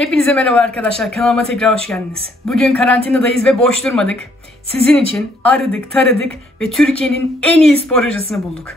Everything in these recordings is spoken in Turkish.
Hepinize merhaba arkadaşlar. Kanalıma tekrar hoş geldiniz. Bugün karantinadayız ve boş durmadık. Sizin için aradık, taradık ve Türkiye'nin en iyi spor hocasını bulduk.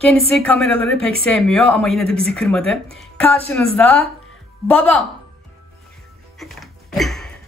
Kendisi kameraları pek sevmiyor ama yine de bizi kırmadı. Karşınızda babam.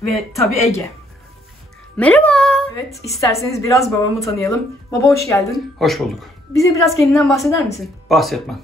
Ve tabii Ege. Merhaba. Evet, isterseniz biraz babamı tanıyalım. Baba hoş geldin. Hoş bulduk. Bize biraz kendinden bahseder misin? Bahsetmem.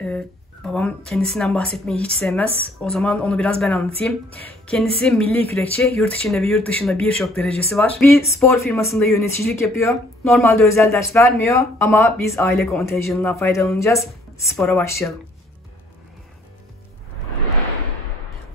Ee, babam kendisinden bahsetmeyi hiç sevmez. O zaman onu biraz ben anlatayım. Kendisi milli kürekçi. Yurt içinde ve yurt dışında birçok derecesi var. Bir spor firmasında yöneticilik yapıyor. Normalde özel ders vermiyor ama biz aile kontenjanından faydalanacağız. Spora başlayalım.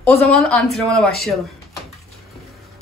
O zaman antrenmana başlayalım.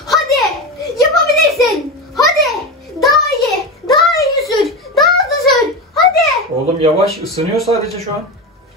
Hadi yapabilirsin. Hadi daha iyi. Daha iyi sür. Daha hızlı sür. Hadi. Oğlum yavaş ısınıyor sadece şu an.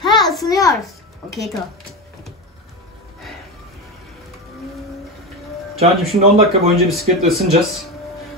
Ha ısınıyoruz. Okey tamam. Cancım şimdi 10 dakika boyunca bisikletle ısınacağız.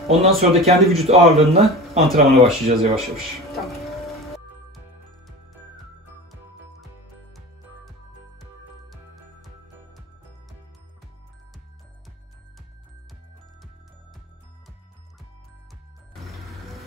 Ondan sonra da kendi vücut ağırlığına antrenmana başlayacağız yavaş yavaş. Tamam.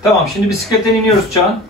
Tamam şimdi bisikletten iniyoruz Can.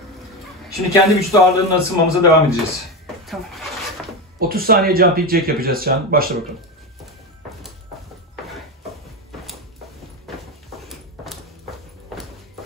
Şimdi kendi vücut ağırlığına ısınmamıza devam edeceğiz. Tamam. 30 saniye jumping jack yapacağız Can. Başla bakalım.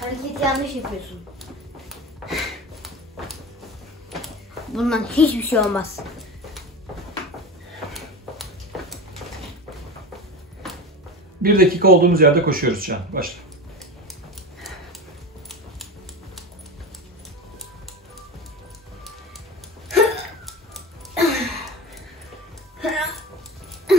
Hareketi yanlış yapıyorsun. Bundan hiçbir şey olmaz. Bir dakika olduğumuz yerde koşuyoruz Can. Başla.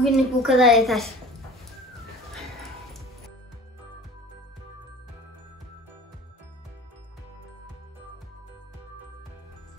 Bugünlük bu kadar yeter.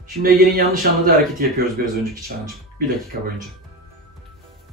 Şimdi Ege'nin yanlış anladığı hareketi yapıyoruz biraz önceki Cancım. Bir dakika boyunca.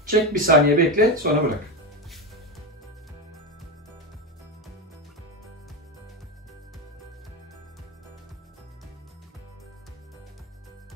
Çek bir saniye bekle sonra bırak.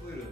Buyurun.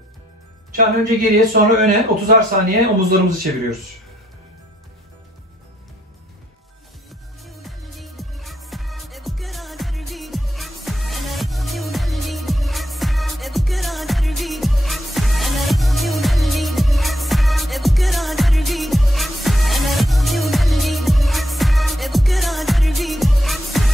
Can önce geriye sonra öne 30'ar saniye omuzlarımızı çeviriyoruz.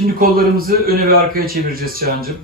Şimdi kollarımızı öne ve arkaya çevireceğiz Çağancığım.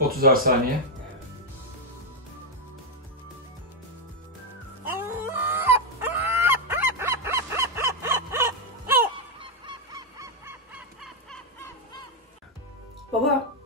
30'ar saniye. Baba,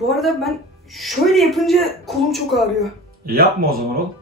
bu arada ben şöyle yapınca kolum çok ağrıyor. E yapma o zaman oğlum.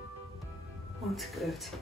Mantıklı evet.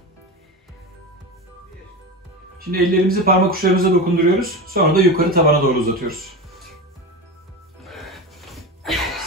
Şimdi ellerimizi parmak uçlarımıza dokunduruyoruz. Sonra da yukarı tavana doğru uzatıyoruz.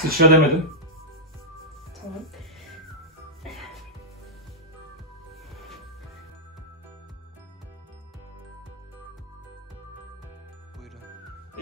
Sıçra demedim. Tamam.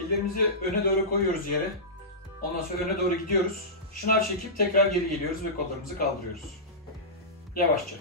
Ellerimizi öne doğru koyuyoruz yere. Ondan sonra öne doğru gidiyoruz. Şınav çekip tekrar geri geliyoruz ve kollarımızı kaldırıyoruz. Yavaşça.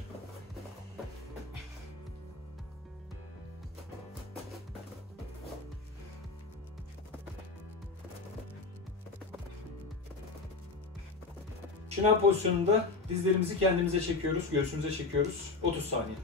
Şınav pozisyonunda dizlerimizi kendimize çekiyoruz, göğsümüze çekiyoruz. 30 saniye.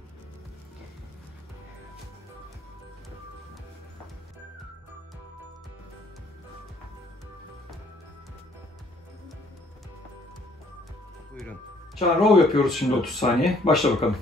Buyurun. Çağ row yapıyoruz şimdi 30 saniye. Başla bakalım.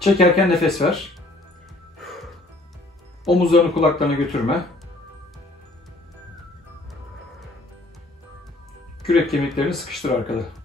Çekerken nefes ver. Omuzlarını kulaklarına götürme. Kürek kemiklerini sıkıştır arkada.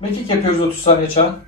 Mekik yapıyoruz 30 saniye Çağan.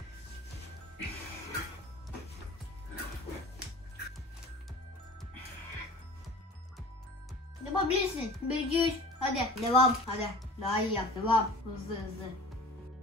Yapabilirsin. Bir, iki, üç. Hadi devam. Hadi. Daha iyi yap. Devam. Hızlı hızlı.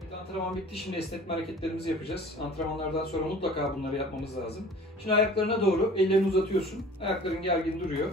Evet, antrenman bitti. Şimdi esnetme hareketlerimizi yapacağız. Antrenmanlardan sonra mutlaka bunları yapmamız lazım. Şimdi ayaklarına doğru ellerini uzatıyorsun. Ayakların gergin duruyor.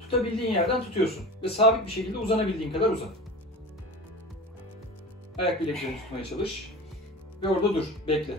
Tutabildiğin yerden tutuyorsun. Ve sabit bir şekilde uzanabildiğin kadar uzan. Ayak bileklerini tutmaya çalış. Ve orada dur. Bekle.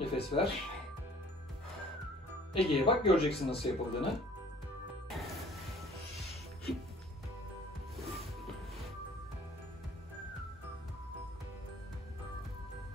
Nefes ver. Ege'ye bak. Göreceksin nasıl yapıldığını.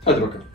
Hadi bakalım.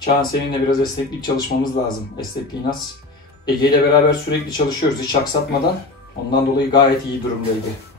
Çağan seninle biraz esneklik çalışmamız lazım. Esnekliğin az. Ege ile beraber sürekli çalışıyoruz hiç aksatmadan. Ondan dolayı gayet iyi durumdaydı.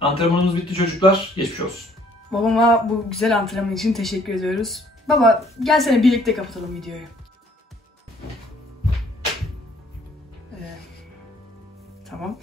Antrenmanımız bitti çocuklar. Geçmiş olsun. Babama bu güzel antrenman için teşekkür ediyoruz. Baba gelsene birlikte kapatalım videoyu. Ee, tamam.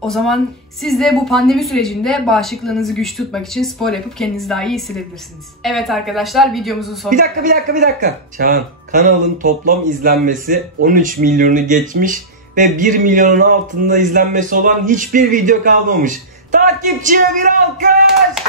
O zaman siz de bu pandemi sürecinde bağışıklığınızı güç tutmak için spor yapıp kendinizi daha iyi hissedebilirsiniz. Evet arkadaşlar videomuzun sonuna... Bir dakika bir dakika bir dakika. Çağan kanalın toplam izlenmesi 13 milyonu geçmiş ve 1 milyonun altında izlenmesi olan hiçbir video kalmamış. Takipçiye bir alkış.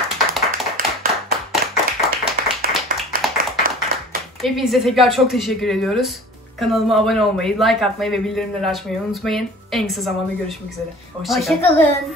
Hepinize tekrar çok teşekkür ediyoruz. Kanalıma abone olmayı, like atmayı ve bildirimleri açmayı unutmayın. En kısa zamanda görüşmek üzere. Hoşçakalın. Hoşçakalın.